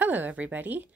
Hello everybody.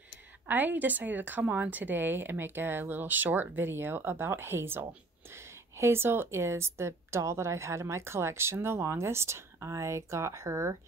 I decided to come on today and make a little short video about Hazel. Hazel is the doll that I've had in my collection the longest. I got her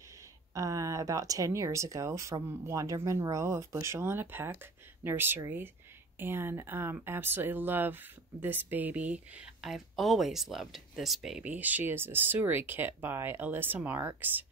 uh, about 10 years ago from Wanda Monroe of Bushel and a Peck Nursery and um, absolutely love this baby. I've always loved this baby. She is a Suri kit by Alyssa Marks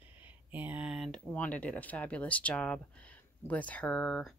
and Wanda did a fabulous job with her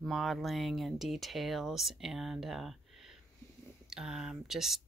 modeling and details and uh, um, just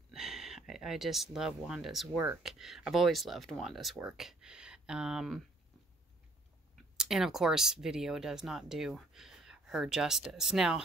I, I, just love Wanda's work. I've always loved Wanda's work. Um, and of course, video does not do her justice. Now,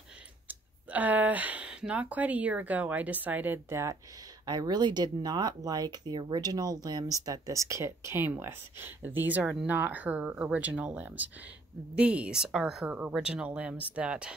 uh, not quite a year ago, I decided that I really did not like the original limbs that this kit came with. These are not her original limbs. These are her original limbs that,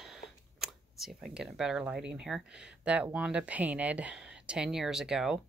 see if I can get a better lighting here, that Wanda painted 10 years ago.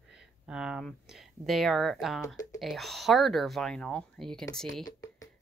Um, they are uh, a harder vinyl, you can see.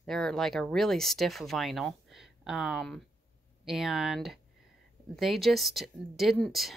They're like a really stiff vinyl. Um, and they just didn't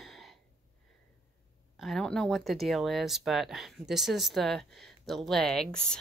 I don't know what the deal is, but this is the the legs.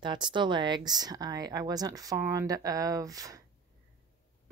That's the legs. I, I wasn't fond of,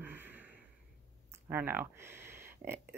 I don't know.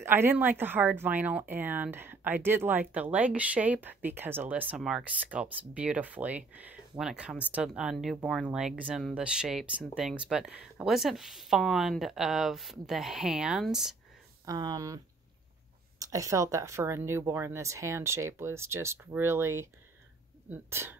I didn't like the hard vinyl, and I did like the leg shape because Alyssa Marks sculpts beautifully when it comes to uh, newborn legs and the shapes and things, but I wasn't fond of the hands. Um, I felt that for a newborn, this hand shape was just really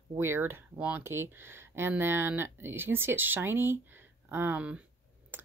weird, wonky. And then you can see it's shiny. Um,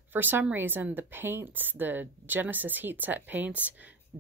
for some reason, the paints, the Genesis Heat Set paints,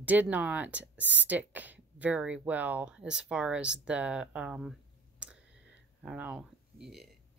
did not stick very well as far as the, um, I don't know,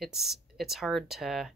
it's, it's hard to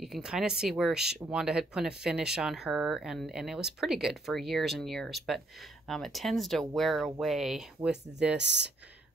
you can kind of see where Wanda had put a finish on her, and, and it was pretty good for years and years, but um, it tends to wear away with this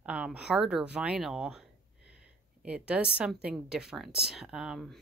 um, harder vinyl. It does something different. Um,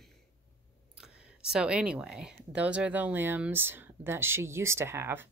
so anyway, those are the limbs that she used to have,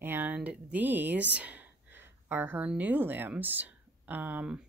and these are her new limbs, um,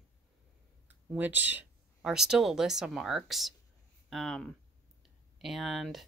which are still Alyssa marks. Um, and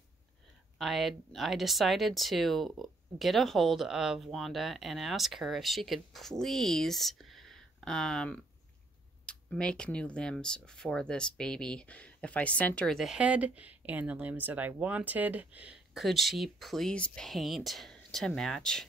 I I decided to get a hold of Wanda and ask her if she could please um, make new limbs for this baby. If I sent her the head and the limbs that I wanted, could she please paint to match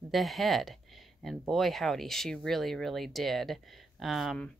the head? And boy, howdy, she really, really did. Um,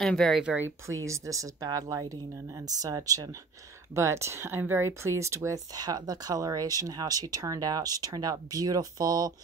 I'm very, very pleased. This is bad lighting and, and such. And but I'm very pleased with how, the coloration, how she turned out. She turned out beautiful.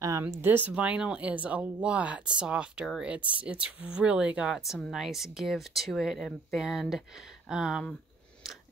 Um, this vinyl is a lot softer. It's it's really got some nice give to it and bend. Um,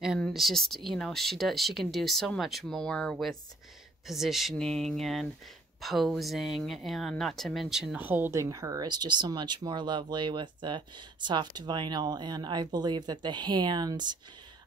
and it's just you know she does she can do so much more with positioning and posing and not to mention holding her is just so much more lovely with the soft vinyl and I believe that the hands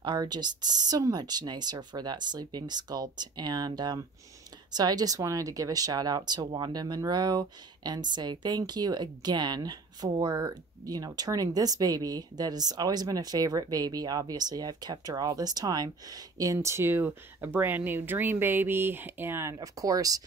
are just so much nicer for that sleeping sculpt. And um, so I just wanted to give a shout out to Wanda Monroe and say thank you again for, you know, turning this baby that has always been a favorite baby. Obviously, I've kept her all this time into a brand new dream baby. And of course,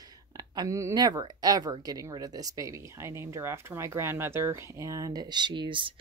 I'm never ever getting rid of this baby. I named her after my grandmother and she's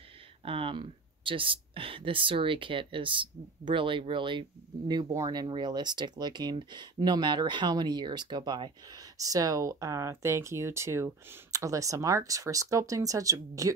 um, just this Suri kit is really, really newborn and realistic looking, no matter how many years go by. So uh, thank you to Alyssa Marks for sculpting such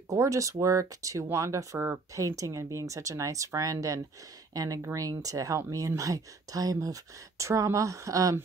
gorgeous work, to Wanda for painting and being such a nice friend and and agreeing to help me in my time of trauma. Um,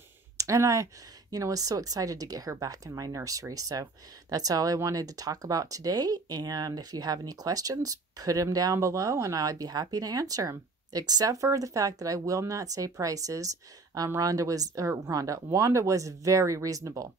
and I you know, was so excited to get her back in my nursery. So that's all I wanted to talk about today. And if you have any questions, put them down below and I'd be happy to answer them. Except for the fact that I will not say prices. Um, Rhonda was, or Rhonda, Wanda was very reasonable.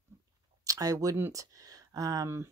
I wouldn't, um,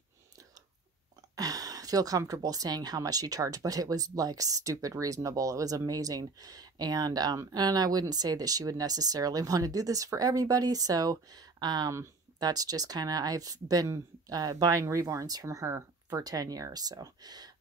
feel comfortable saying how much she charged, but it was like stupid reasonable. It was amazing. And um and I wouldn't say that she would necessarily want to do this for everybody, so um that's just kind of I've been uh, buying reborns from her for 10 years, so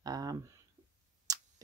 um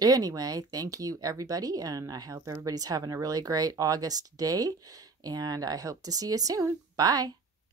anyway, thank you everybody and I hope everybody's having a really great August day and I hope to see you soon. Bye.